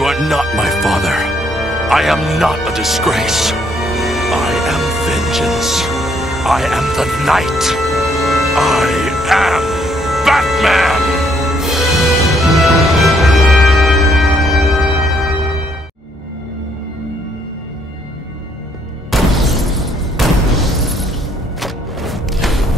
You are not my father. I am not a disgrace. I am vengeance. I am the night. I am Batman!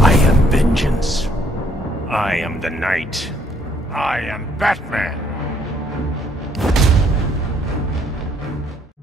I am vengeance. I am the night. I am Batman.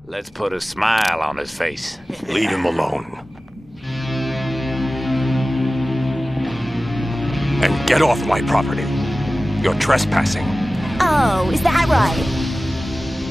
Let's put a smile on his face. Leave him alone. And get off my property. You're trespassing. Oh, is that right?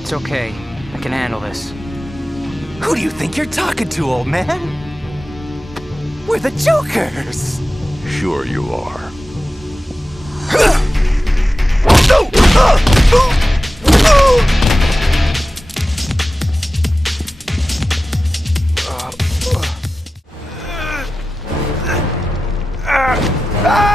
It's okay. I can handle this. Who do you think you're talking to, old man? We're the Jokers! Sure you are.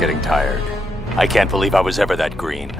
Getting tired. I can't believe I was ever that green.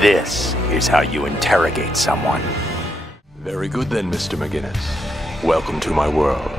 This is how you interrogate someone. Very good then, Mr. McGinnis. Welcome to my world.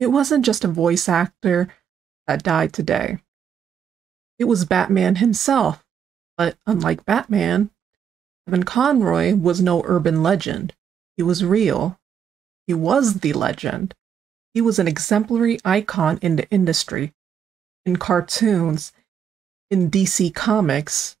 It wasn't just a voice actor that died today. It was Batman himself. But unlike Batman, Kevin Conroy was no urban legend. He was real. He was the legend. He was an exemplary icon in the industry, in cartoons, in DC Comics.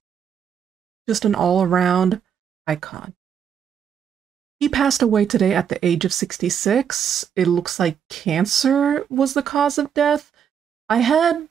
Just an all around icon. He passed away today at the age of 66. It looks like cancer was the cause of death. I had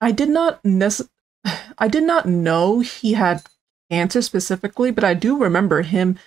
I did not nec- I did not know he had cancer specifically, but I do remember him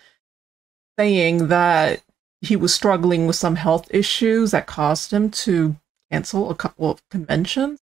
saying that he was struggling with some health issues that caused him to cancel a couple of conventions.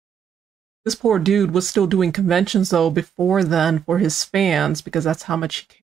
This poor dude was still doing conventions though before then for his fans because that's how much he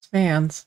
his fans.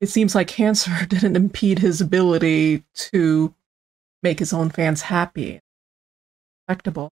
It seems like cancer didn't impede his ability to make his own fans happy, respectable.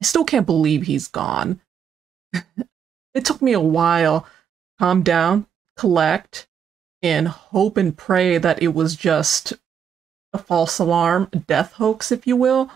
I still can't believe he's gone. it took me a while calm down, collect, and hope and pray that it was just a false alarm, a death hoax, if you will.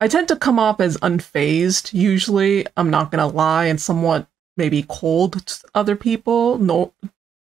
I tend to come off as unfazed, usually, I'm not gonna lie, and somewhat maybe cold to other people, no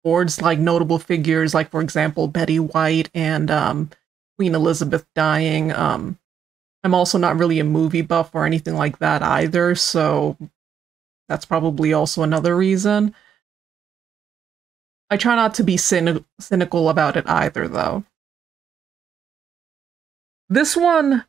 towards like notable figures, like for example, Betty White and um, Queen Elizabeth dying. Um, I'm also not really a movie buff or anything like that either, so that's probably also another reason. I try not to be cyni- cynical about it either, though. This one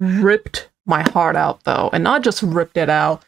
ripped my heart out, though, and not just ripped it out,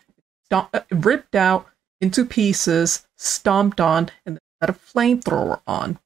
stomp- ripped out into pieces, stomped on, and set a flamethrower on.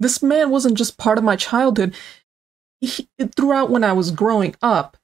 This man wasn't just part of my childhood. He, throughout when I was growing up,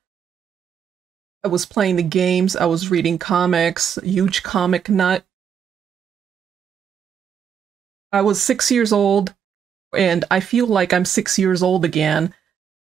I was playing the games, I was reading comics, huge comic nut. I was six years old, and I feel like I'm six years old again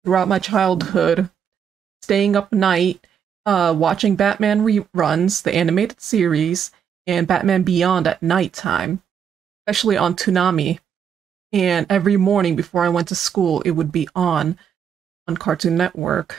throughout my childhood, staying up night, uh, watching Batman reruns, the animated series, and Batman Beyond at nighttime, especially on Toonami. And every morning before I went to school, it would be on on Cartoon Network.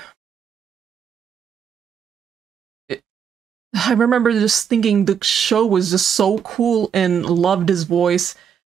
I remember just thinking the show was just so cool and loved his voice.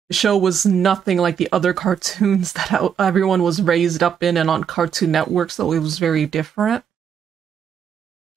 The show was nothing like the other cartoons that everyone was raised up in and on Cartoon Network, so it was very different.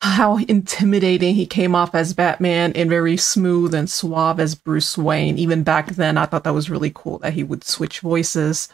How intimidating he came off as Batman and very smooth and suave as Bruce Wayne. Even back then, I thought that was really cool that he would switch voices.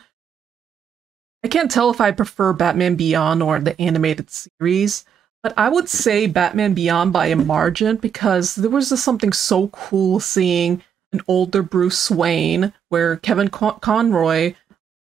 I can't tell if I prefer Batman Beyond or the animated series, but I would say Batman Beyond by a margin because there was just something so cool seeing an older Bruce Wayne where Kevin Con- Conroy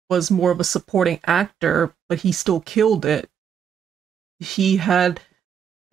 was more of a supporting actor, but he still killed it. he had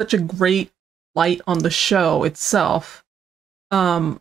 such a great light on the show itself. Um,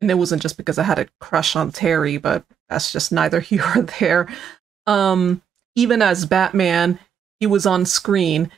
and it wasn't just because I had a crush on Terry, but that's just neither here or there. Um, even as Batman, he was on screen.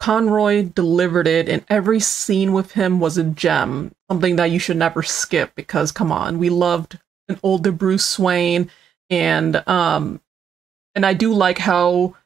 Conroy delivered it, and every scene with him was a gem, something that you should never skip because, come on, we loved an older Bruce Wayne, and um, and I do like how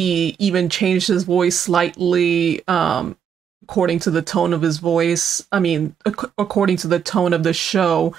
he even changed his voice slightly, um, according to the tone of his voice. I mean, ac- according to the tone of the show,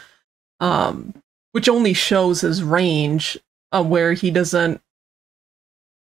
um, which only shows his range, uh, where he doesn't,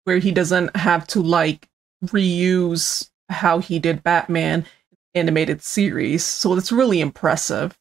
where he doesn't have to like reuse how he did Batman animated series. So it's really impressive.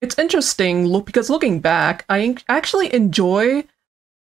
It's interesting look because looking back, I actually enjoy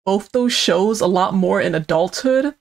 both those shows a lot more in adulthood.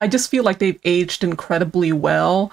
I just feel like they've aged incredibly well.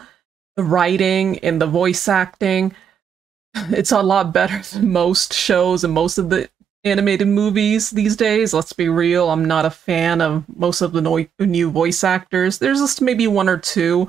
The writing and the voice acting, it's a lot better than most shows and most of the animated movies these days. Let's be real, I'm not a fan of most of the new voice actors. There's just maybe one or two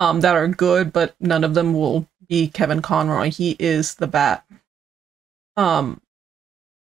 um, that are good, but none of them will be Kevin Conroy. He is the Bat. Um,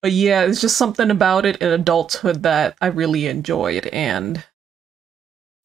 but yeah, it's just something about it in adulthood that I really enjoyed, and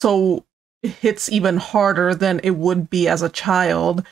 so it hits even harder than it would be as a child.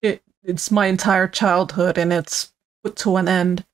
It it's my entire childhood, and it's put to an end.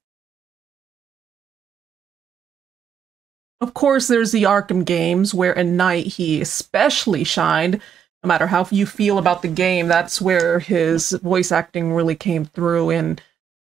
Of course, there's the Arkham games, where in Knight he especially shined. No matter how you feel about the game, that's where his voice acting really came through and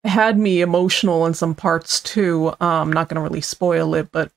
had me emotional in some parts too. Um, I'm not going to really spoil it, but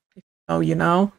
oh, you know,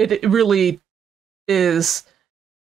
it, it really is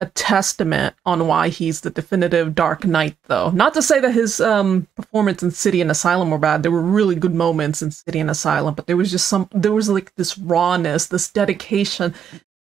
a testament on why he's the definitive Dark Knight, though. Not to say that his um, performance in City and Asylum were bad. There were really good moments in City and Asylum, but there was just some, there was like this rawness, this dedication,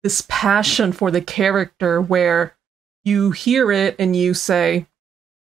this passion for the character where you hear it and you say,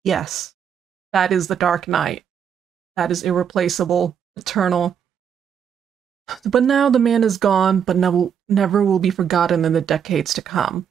yes, that is the Dark Knight. That is irreplaceable, eternal. But now the man is gone, but never, never will be forgotten in the decades to come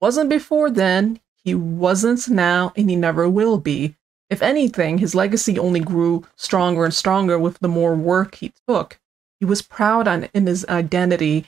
wasn't before then, he wasn't now, and he never will be. If anything, his legacy only grew stronger and stronger with the more work he took. He was proud on, in his identity,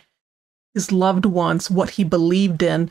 his loved ones, what he believed in.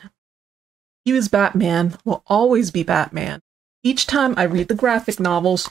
He was Batman, will always be Batman. Each time I read the graphic novels,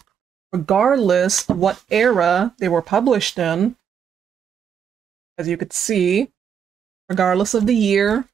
regardless what era they were published in, as you could see, regardless of the year,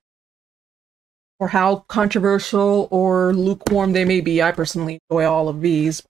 or how controversial or lukewarm they may be. I personally enjoy all of these.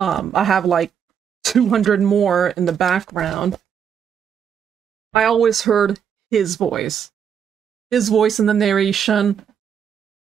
Um, I have like 200 more in the background. I always heard his voice, his voice in the narration,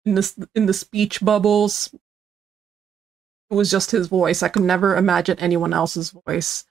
in the in the speech bubbles. It was just his voice. I could never imagine anyone else's voice.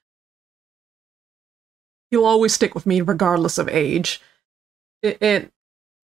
He'll always stick with me regardless of age. It, it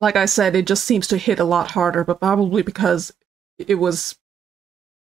like I said, it just seems to hit a lot harder, but probably because it was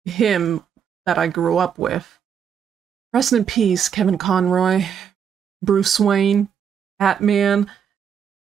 him that I grew up with. Rest in peace, Kevin Conroy, Bruce Wayne, Batman.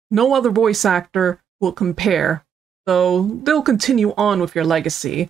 No other voice actor will compare, though they'll continue on with your legacy.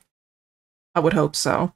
I would hope so.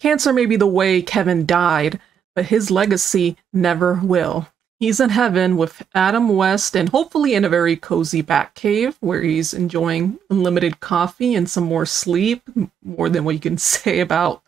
Cancer may be the way Kevin died, but his legacy never will. He's in heaven with Adam West and hopefully in a very cozy bat cave where he's enjoying unlimited coffee and some more sleep, more than what you can say about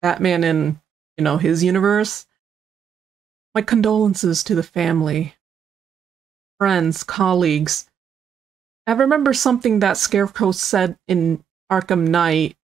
Batman and, you know, his universe. My condolences to the family, friends, colleagues. I remember something that Scarecrow said in Arkham Knight,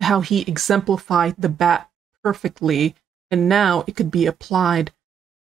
how he exemplified the bat perfectly, and now it could be applied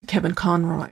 Kevin Conroy.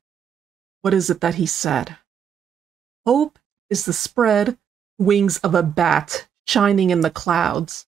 What is it that he said? Hope is the spread wings of a bat shining in the clouds.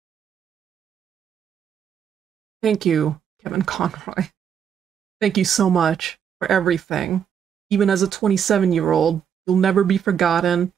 Thank you, Kevin Conroy. Thank you so much for everything. Even as a 27 year old, you'll never be forgotten.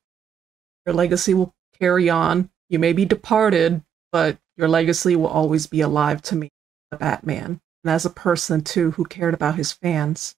Your legacy will carry on. You may be departed, but your legacy will always be alive to me, the Batman and as a person too who cared about his fans.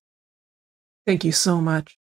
Thank you so much.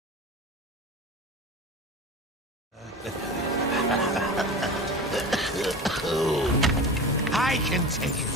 I can take it.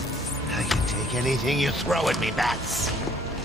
I can take anything you throw at me, Bats.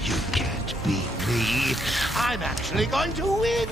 You can't beat me. I'm actually going to win.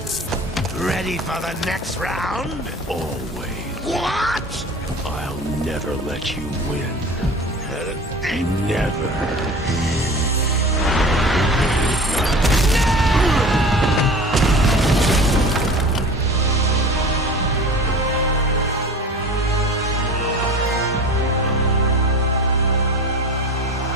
Ready for the next round? Always. What? I'll never let you win. I never.